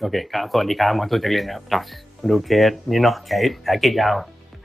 โอเคครับ สวัสดีครับหมอตูจักรินนะครับจ้ะมาดูเคสนี้เนาะแผลแผลกรีดยาว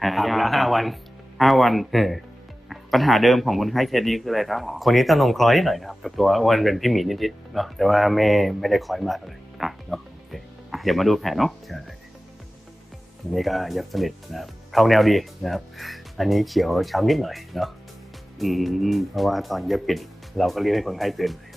หาผ่านยามาแล้วห้าวันห้าวันเออปัญหาเดิมของคนไข้เคสนี้คืออะไรครับหมอคนนี้ต้องนมคล้อยนิดหน่อยนะครับกับตัวอ้วนเป็นพี่หมีนิดๆเนาะแต่ว่าไม่ไม่ได้คล้อยมากเท่าไหร่อะเนาะโอเคอะเดี๋ยวมาดูแผลเนาะใช่อันนี้ก็ยับสนิทนะครับเข้าแนวดีนะครับ อันนี้เขียวช้ำนิดหน่อยเนาะอืมเพราะว่าตอนเย็บปิดเราก็เรียกให้คนไข้ตื่นหน่อย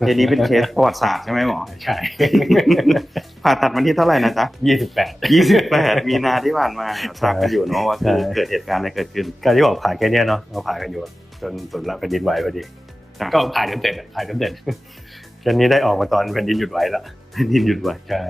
เคสนี้เป็นเคสประวัติศาสตร์ใช่ไหมหมอ ใช่ผ่าตัดวันที่เท่าไหร่นะจ๊ะยี่สิบแปด28มีนาที่ผ่านมาทราบกันอยู่เนาะว่าคือใช่เกิดเหตุการณ์อะไรเกิดขึ้น การที่บอกผ่าแค่เนี้ยเนาะเราผ่ากันอยู่จนสุดละแผ่นดินไหวพอดีจ้ะก็ผ่าจนเสร็จอะผ่าจนเสร็จแค่นี้ได้ออกมาตอนแผ่นดินหยุดไหวแล้วนินหยุดไว้ใช่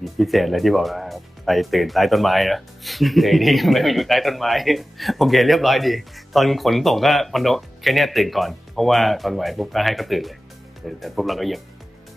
มีพิเศษเลยที่บอกว่าไปตื่นใต้ต้นไม้นะเดี๋ยวนี้ไม่ไปอยู่ใต้ต้นไม้โอเคเรียบร้อยดี ตอนขนส่งก็คอนโดแค่เนี้ยตื่นก่อน เพราะว่าตอนไหวปุ๊บก็ให้เขาตื่นเลยตื่น แต่ปุ๊บเราก็เย็บ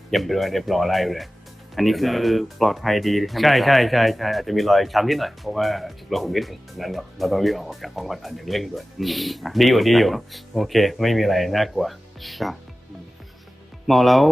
เย็บไปด้วยเรียบร้อยไล่ไปเลย อันนี้คือปลอดภัยดีใช่ไหมใช่จ๊ะใช่ใช่ใช่อาจจะมีรอยช้ำนิดหน่อยเพราะว่าฉุกระหุกนิดนึงนั้นเนาะเราต้องรีบออกจากห้องผ่าตัดอย่างเร่งด่วนอืมอะดีอยู่ดีอยู่ โอเค ไม่มีอะไรน่ากลัวจ้ะหมอแล้ว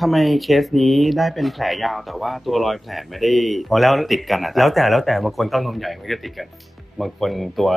ทำไมเคสนี้ได้เป็นแผลยาวแต่ว่าตัวรอยแผลไม่ได้พอแล้วติดกันอะจ๊ะแล้วแต่แล้วแต่บางคนเต้านมใหญ่มันก็ติดกัน บางคนตัว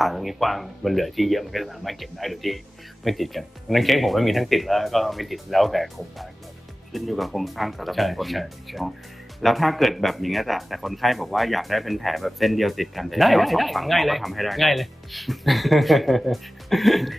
ฐานตรงนี้กว้างมันเหลือที่เยอะมันก็สามารถเก็บได้โดยที่ไม่ติดกันเพราะฉะนั้นเคสผมไม่มีทั้งติดแล้วก็ไม่ติดแล้วแต่โครงสร้างเราขึ้นอยู่กับโครงสร้างแต่ละใช่บุคคลใช่ใช่เนาะแล้วถ้าเกิดแบบอย่างนี้ยจ้ะแต่คนไข้บอกว่าอยากได้เป็นแผลแบบเส้นเดียวติดกันแต่ได้ใช้ได้สองได้ฝั่งง่ายเลยก็ทำให้ได้ง่ายเลย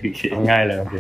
โอเคง่ายเลยโอเค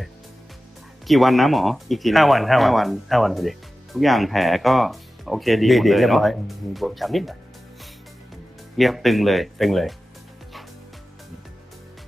กี่วันนะหมออีกทีะห้าวันห้าวันวันห้าวันพอดีทุกอย่างแผลก็โอเคดีหมดดีเลยเรียบเนาะร้อยมีบวมช้ำนิดหน่อยเรียบตึงเลยตึงเลย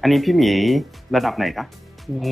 อันนี้พี่หมีระดับไหนคะ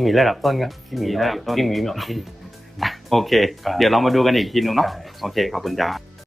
มีระดับต้นครับที่มีมีระดับต้นที่มีหน่อยที่มีโอเค ครับ เดี๋ยวเรามาดูกันอีกทีนึงเนาะ ใช่ โอเค ขอบคุณจ้า